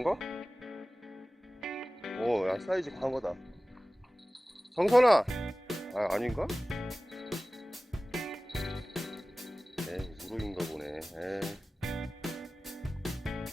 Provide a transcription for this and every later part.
어, 광어인가? 오, 야, 사이즈 광어다. 정선아! 아, 아닌가? 에이, 우럭인가 보네. 에이.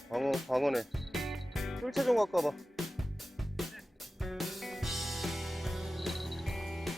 광어, 광어네. 쫄차 좀 갖고 와봐.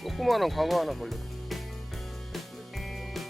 조그마한 광어 하나 걸려.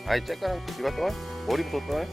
아이, 쬐까랑, 이가 떠? 머리부터 떠?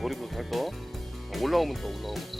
머리부터 잘 떠. 아, 올라오면 떠, 올라오면.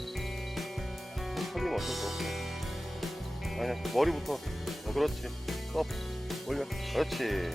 하긴 어쩔 수 없어. 아니야, 머리부터. 어, 그렇지. 떠. 올려. 그렇지.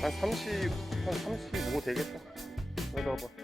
한 30, 한 35 되겠다. 여기 와봐.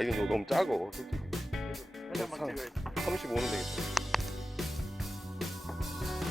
아, 이거 너무 작어, 솔직히. 살짝만 상- 찍어야지. 35는 되겠다.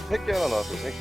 새끼 하나 나왔어, 새끼.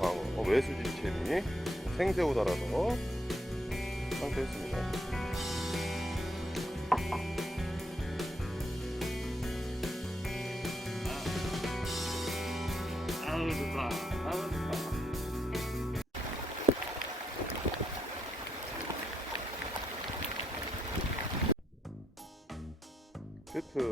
광어. 어, 외수지 체리. 생새우 달아서 상태했습니다.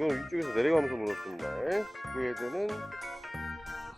이건 위쪽에서 내려가면서 물었습니다. 그 애들은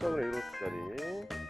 14분의 1호짜리.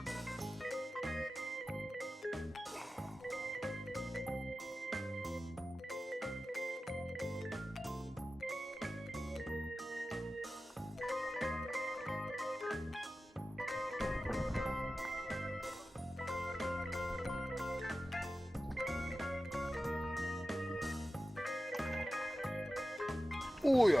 오야,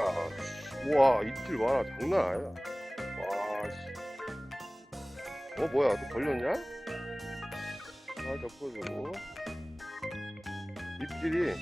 와 이틀 와라 장난 아니야. 와 씨. 어 뭐야 또 걸렸냐? 살짝 풀어주고 입질이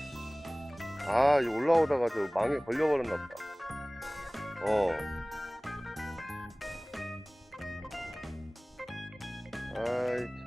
아 올라오다가 저 망에 걸려버렸나 보다. 어. 아이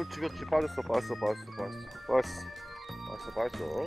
그렇지 그렇지 빠졌어 빠졌어 빠졌어 빠졌어. 빠졌어. 빠졌어 빠졌어.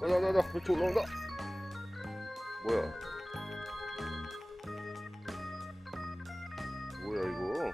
자자자자 그렇지 올라온다. 뭐야? 뭐야 이거?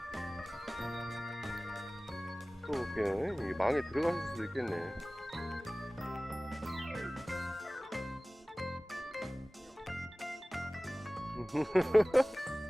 또 이렇게 이 망에 들어갔을 수도 있겠네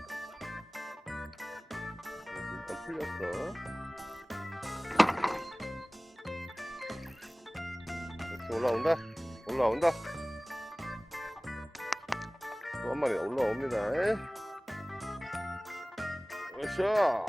으쌰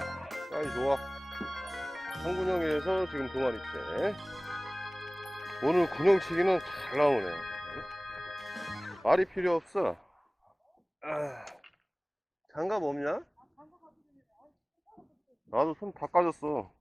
사이 좋아 성군형에서 지금 두 마리째 오늘 군형치기는 잘 나오네 말이 필요 없어 아, 장갑 없냐? 나도 손 다 까졌어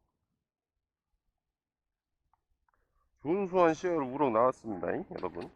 준수한 시야로 우럭 나왔습니다, 잉, 여러분.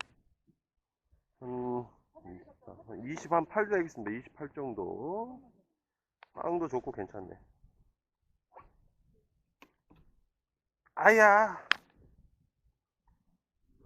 음, 20, 한8 되겠습니다. 28 정도. 빵도 좋고 괜찮네. 아야!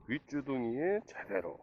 윗주둥이에 제대로.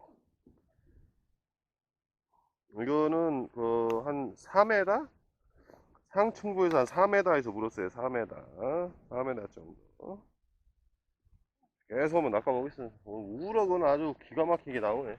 이거는, 그, 한 4m? 상층부에서 한 4m에서 물었어요, 4m. 4m 정도. 계속 한번 낚아보겠습니다. 오늘 우럭은 아주 기가 막히게 나오네.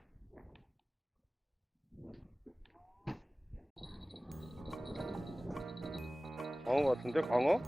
광어 같은데 광어?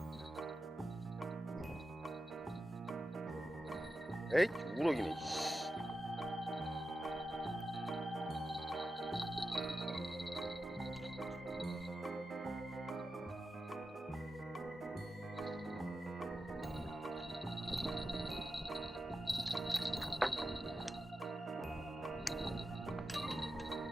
에이 우럭이네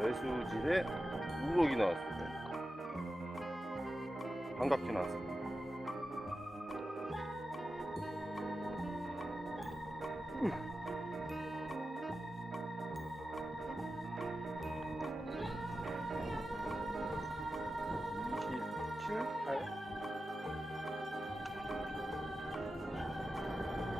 매수질에 우럭이 나왔습니다. 반갑게 나왔습니다.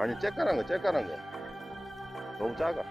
아니 쬐깐한 거 쬐깐한 거. 너무 작아.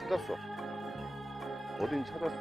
찾았어. 어딘 찾았어.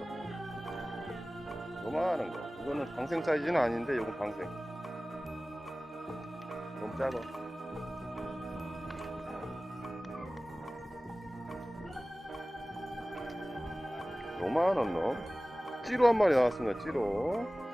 요만한 거. 이거는 방생 사이즈는 아닌데 이건 방생. 너무 작아. 요만한 놈. 찌로 한 마리 나왔습니다 찌로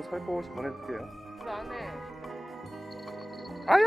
이거는 살포시 보내줄게요 그 안에 아야!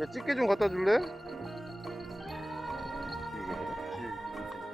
야, 집게 좀 갖다 줄래?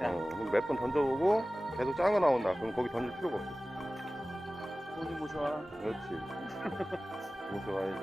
어, 몇번 던져보고 계속 작은 거 나온다. 그럼 거기 던질 필요가 없어. 손이 모셔와. 그렇지. 너무 좋아야지.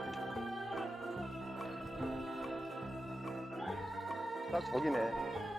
딱 저기네.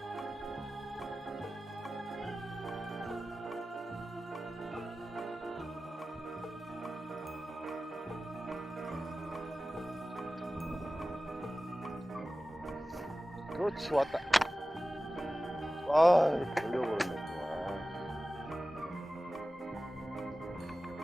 그렇지 왔다. 아, 걸려버렸네. 와.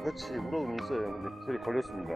그렇지 우럭은 있어요. 근데 소리 걸렸습니다.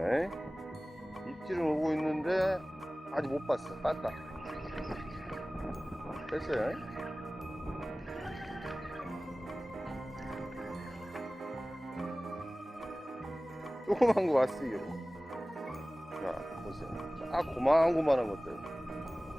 입질은 오고 있는데 아직 못 봤어. 땄다. 됐어요. 조그만 거 왔어 이게. 자 보세요. 아 고만고만한 것들.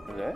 그래?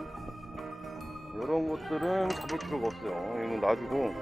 이런 것들은 잡을 필요가 없어요. 이건 놔주고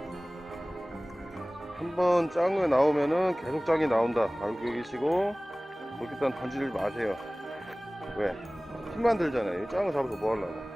한번 거 나오면은 계속 짝이 나온다. 알고 계시고 일단 던지지 마세요. 왜? 힘만 들잖아요. 거 잡아서 뭐 하려고?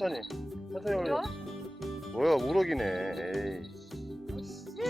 천천히 천천히. 올려. 뭐야, 우럭이네. 에이. 씨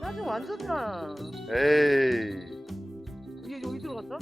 나좀 완전나 에이. 이게 여기 들어갔다?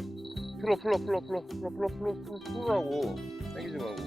풀어, 풀어, 풀어, 풀어, 풀어, 풀어, 풀어, 풀어, 풀으라고. 땡기지 말고.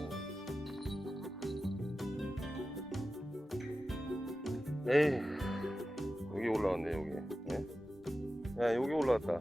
에이. 여기 올라왔네, 여기. 네? 야, 여기 올라왔다.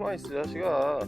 코나이스 자식아.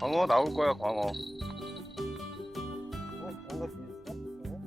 광어 나올 거야, 광어. 어, 장갑 있어? 어?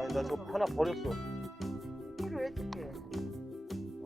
아니, 나 저거 하나 버렸어. 필요해 줄게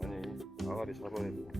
아니, 아가리 잡아야 돼.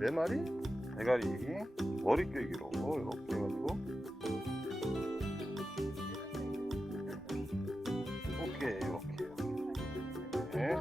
네 마리? 대가리, 머리 꿰기로 이렇게 해가지고. 오케이, 이렇게. 네.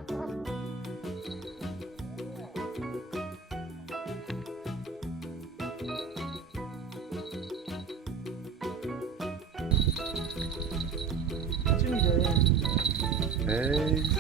에이.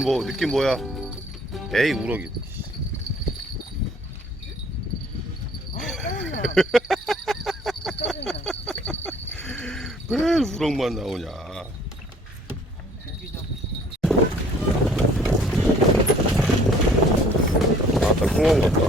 느낌 뭐 느낌 뭐야? 에이 우럭이. 왜 우럭만 나오냐? 아따 공원 같다.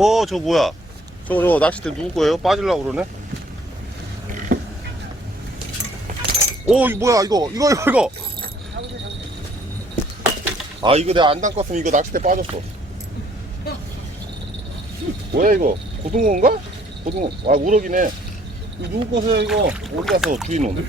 어, 저 뭐야? 저거, 저거 낚싯대 누구 거예요? 빠질라고 그러네? 오, 이거 뭐야, 이거, 이거, 이거, 이거! 아, 이거 내가 안 담갔으면 이거 낚싯대 빠졌어. 뭐야, 이거? 고등어인가? 고등어. 아, 우럭이네. 이거 누구 거세요, 이거? 어디 갔어, 주인은?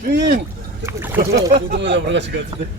주인! 고등어, 고등어 잡으러 가신 것 같은데.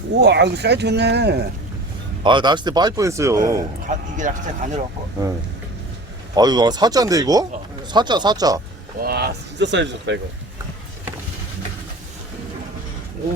우와 이거 사이즈 좋네 아, 낚싯대 빠질 뻔했어요. 가- 이게 낚시대 가늘었고 네. 아유, 아, 사자인데, 이거? 사자, 사자. 와, 진짜 사이즈 좋다, 이거. 오,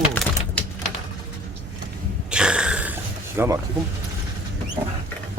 기가 막히고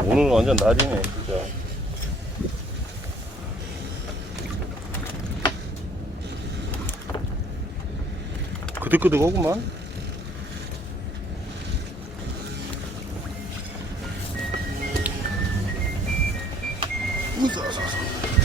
오늘 완전 날이네 진짜 그득그득하구만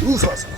useless.